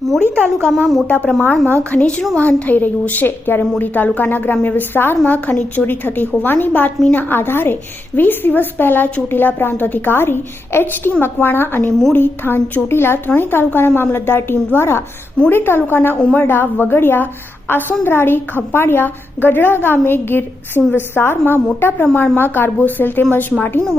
મૂડી તાલુકામાં મોટા પ્રમાણમાં ખનીજનું વહન થઈ રહ્યું છે. ત્યારે મૂડી તાલુકાના ગ્રામ્ય વિસ્તારમાં ખનીજ ચોરી થતી હોવાની બાતમીના આધારે વીસ દિવસ પહેલા ચોટીલા પ્રાંત અધિકારી એચ ટી મકવાણા અને મૂડી થાન ચોટીલા ત્રણેય તાલુકાના મામલતદાર ટીમ દ્વારા મૂડી તાલુકાના ઉમરડા, વગડિયા આસુંદરાળી ખંપાળિયા ગઢડા ગામે ગીર સીમ વિસ્તારમાં મોટા પ્રમાણમાં કાર્બોસેલ તેમજ માટીનું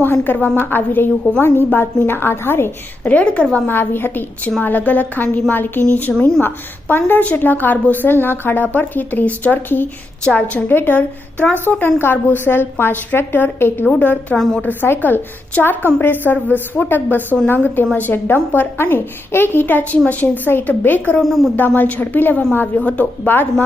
વહન કરવામાં આવી રહ્યું હોવાની બાતમીના આધારે રેડ કરવામાં આવી હતી, જેમાં અલગ અલગ ખાનગી માલિકીની જમીનમાં પંદર જેટલા કાર્બોસેલના ખાડા પરથી ત્રીસ ચરખી, ચાર જનરેટર, ત્રણસો ટન કાર્બોસેલ, પાંચ ટ્રેક્ટર, એક લોડર, ત્રણ મોટરસાયકલ, ચાર કમ્પ્રેસર વિસ્ફોટક બસો નંગ તેમજ એક ડમ્પર અને એક હિટાચી મશીન સહિત બે કરોડનો મુદ્દામાલ ઝડપી લેવામાં આવ્યો હતો. બાદમાં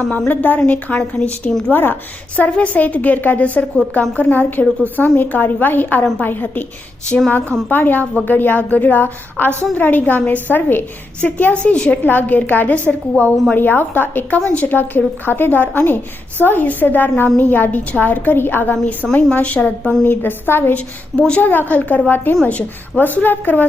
મામલતદાર અને ખાણ ખનીજ ટીમ દ્વારા સર્વે સહિત ગેરકાયદેસર ખોદકામ કરનાર ખેડૂતો સામે કાર્યવાહી આરંભાઈ હતી, જેમાં ખંપાળિયા, વગડિયા, ગઢડા, આસુંદરાડી ગામે સર્વે સિત્યાસી જેટલા ગેરકાયદેસર કુવાઓ મળી આવતા એકાવન જેટલા ખેડૂત ખાતેદાર અને સહિસ્સેદાર નામની યાદી જાહેર કરી આગામી સમયમાં શરદ ભંગની દસ્તાવેજ બોજા દાખલ કરવા તેમજ વસૂલાત કરવા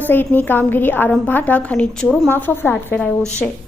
સહિતની કામગીરી આરંભાતા ખનીજ ચોરોમાં ફફડાટ ફેલાયો છે.